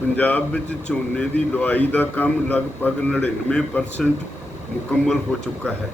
ਪੰਜਾਬ ਵਿੱਚ ਝੋਨੇ ਦੀ ਲੁਆਈ ਦਾ ਕੰਮ ਲਗਭਗ 99% ਮੁਕੰਮਲ ਹੋ ਚੁੱਕਾ ਹੈ।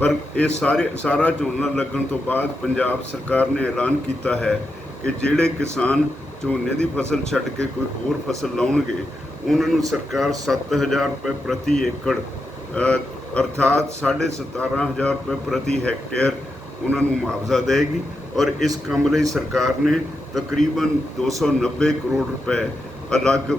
ਪਰ ਇਹ ਸਾਰੇ ਸਾਰਾ ਝੋਨਾ ਲੱਗਣ ਤੋਂ ਬਾਅਦ ਪੰਜਾਬ ਸਰਕਾਰ ਨੇ ਐਲਾਨ ਕੀਤਾ ਹੈ ਕਿ ਜਿਹੜੇ ਕਿਸਾਨ ਝੋਨੇ ਦੀ ਫਸਲ ਛੱਡ ਕੇ ਕੋਈ ਹੋਰ ਫਸਲ ਲਾਉਣਗੇ ਉਹਨਾਂ ਨੂੰ ਸਰਕਾਰ 7000 ਰੁਪਏ ਪ੍ਰਤੀ ਏਕੜ ਅ, ਅਰਥਾਤ 17500 ਰੁਪਏ ਪ੍ਰਤੀ ਹੈਕਟੇਅਰ ਉਹਨਾਂ ਨੂੰ ਮੁਆਵਜ਼ਾ ਦੇਗੀ ਔਰ ਇਸ ਕੰਮ ਲਈ ਸਰਕਾਰ ਨੇ ਤਕਰੀਬਨ 290 ਕਰੋੜ ਰੁਪਏ ਅਲੱਗ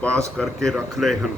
ਪਾਸ ਕਰਕੇ ਰੱਖ ਲਏ ਹਨ।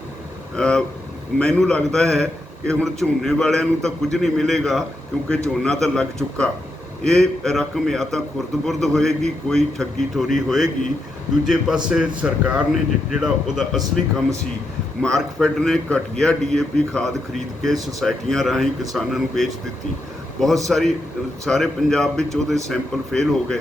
ਮੈਨੂੰ ਲੱਗਦਾ ਹੈ ਕਿ ਹੁਣ ਝੋਨੇ ਵਾਲਿਆਂ ਨੂੰ ਤਾਂ ਕੁਝ ਨਹੀਂ ਮਿਲੇਗਾ, ਕਿਉਂਕਿ ਝੋਨਾ ਤਾਂ ਲੱਗ ਚੁੱਕਾ। ਇਹ ਰਕਮ ਜਾਂ ਤਾਂ ਖੁਰਦ-ਬੁਰਦ ਹੋਏਗੀ, ਕੋਈ ਠੱਗੀ ਠੋਰੀ ਹੋਏਗੀ। ਦੂਜੇ ਪਾਸੇ ਸਰਕਾਰ ਨੇ ਜਿਹੜਾ ਉਹਦਾ ਅਸਲੀ ਕੰਮ ਸੀ ਮਾਰਕਫੈਡ ਨੇ ਘਟੀਆ ਡੀਏਪੀ ਖਾਦ ਖਰੀਦ ਕੇ ਸੁਸਾਇਟੀਆਂ ਰਾਹੀਂ ਕਿਸਾਨਾਂ ਨੂੰ ਵੇਚ ਦਿੱਤੀ। ਬਹੁਤ ਸਾਰੀ, ਸਾਰੇ ਪੰਜਾਬ ਵਿੱਚ ਉਹਦੇ ਸੈਂਪਲ ਫੇਲ ਹੋ ਗਏ।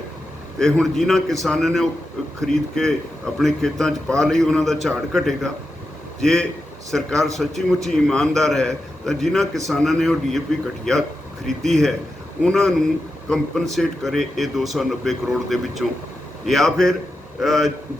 ਤੇ ਹੁਣ ਜਿਨ੍ਹਾਂ ਕਿਸਾਨਾਂ ਨੇ ਉਹ ਖਰੀਦ ਕੇ ਆਪਣੇ ਖੇਤਾਂ 'ਚ ਪਾ ਲਈ, ਉਹਨਾਂ ਦਾ ਝਾੜ ਘਟੇਗਾ। ਜੇ ਸਰਕਾਰ ਸੱਚੀ ਮੁੱਚੀ ਇਮਾਨਦਾਰ ਹੈ, ਤਾਂ ਜਿਨ੍ਹਾਂ ਕਿਸਾਨਾਂ ਨੇ ਉਹ ਡੀਏਪੀ ਘਟੀਆ ਖਰੀਦੀ ਹੈ, ਉਹਨਾਂ ਨੂੰ ਕੰਪਨਸੇਟ ਕਰੇ ਇਹ 290 ਕਰੋੜ ਦੇ ਵਿੱਚੋਂ। ਜਾਂ ਫਿਰ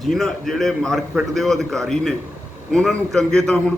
ਜਿਨ੍ਹਾਂ ਜਿਹੜੇ ਮਾਰਕਫੈਟ ਦੇ ਉਹ ਅਧਿਕਾਰੀ ਨੇ, ਉਹਨਾਂ ਨੂੰ ਟੰਗੇ ਤਾਂ ਹੁਣ,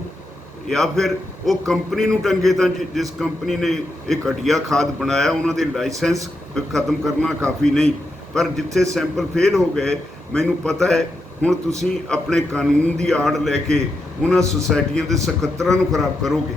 ਜਾਂ ਫਿਰ ਉਹ ਕੰਪਨੀ ਨੂੰ ਟੰਗੇ ਤਾਂ ਜਿਸ ਕੰਪਨੀ ਨੇ ਇਹ ਘਟੀਆ ਖਾਦ ਬਣਾਇਆ, ਉਹਨਾਂ ਦੇ ਲਾਇਸੈਂਸ ਖਤਮ ਕਰਨਾ ਕਾਫੀ ਨਹੀਂ। ਪਰ ਜਿੱਥੇ ਸੈਂਪਲ ਫੇਲ ਹੋ ਗਏ, ਮੈਨੂੰ ਪਤਾ ਹੈ, ਹੁਣ ਤੁਸੀਂ ਆਪਣੇ ਕਾਨੂੰਨ ਦੀ ਆੜ ਲੈ ਕੇ ਉਹਨਾਂ ਸੁਸਾਇਟੀਆਂ ਦੇ ਸਕੱਤਰਾਂ ਨੂੰ ਖਰਾਬ ਕਰੋਗੇ।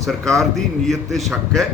ਸਰਕਾਰ ਦੀ ਨੀਅਤ ਤੇ ਸ਼ੱਕ ਹੈ।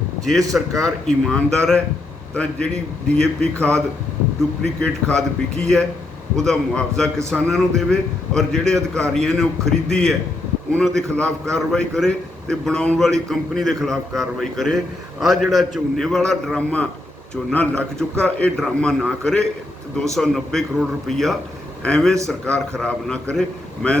ਜੇ ਸਰਕਾਰ ਇਮਾਨਦਾਰ ਹੈ, ਤਾਂ ਜਿਹੜੀ ਡੀਏਪੀ ਖਾਦ, ਡੁਪਲੀਕੇਟ ਖਾਦ ਵਿਕੀ ਹੈ, ਉਹਦਾ ਮੁਆਵਜ਼ਾ ਕਿਸਾਨਾਂ ਨੂੰ ਦੇਵੇ ਔਰ ਜਿਹੜੇ ਅਧਿਕਾਰੀਆਂ ਨੇ ਉਹ ਖਰੀਦੀ ਹੈ, ਉਹਨਾਂ ਦੇ ਖਿਲਾਫ ਕਾਰਵਾਈ ਕਰੇ ਤੇ ਬਣਾਉਣ ਵਾਲੀ ਕੰਪਨੀ ਦੇ ਖਿਲਾਫ ਕਾਰਵਾਈ ਕਰੇ। ਆ ਜਿਹੜਾ ਝੋਨੇ ਵਾਲਾ ਡਰਾਮਾ ਝੋਨਾ ਲੱਗ ਚੁੱਕਾ, ਇਹ ਡਰਾਮਾ ਨਾ ਕਰੇ। 290 ਕਰੋੜ ਰੁਪਈਆ ਐਵੇਂ ਸਰਕਾਰ ਖਰਾਬ ਨਾ ਕਰੇ। ਮੈਂ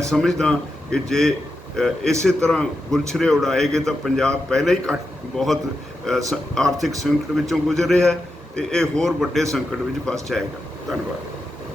ਸਮਝਦਾ ਕਿ ਜੇ ਇਸੇ ਤਰ੍ਹਾਂ ਗੁਲਛਰੇ ਉਡਾਏਗੇ ਤਾਂ ਪੰਜਾਬ ਪਹਿਲਾਂ ਹੀ ਘੱਟ, ਬਹੁਤ ਸ- ਆਰਥਿਕ ਸੰਕਟ ਵਿੱਚੋਂ ਗੁਜ਼ਰ ਰਿਹਾ ਹੈ ਤੇ ਇਹ ਹੋਰ ਵੱਡੇ ਸੰਕਟ ਵਿੱਚ ਫਸ ਜਾਏਗਾ। ਧੰਨਵਾਦ।